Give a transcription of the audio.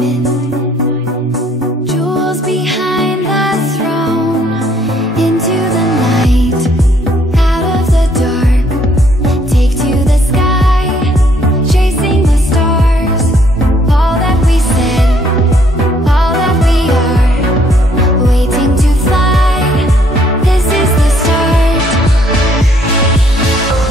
minutes.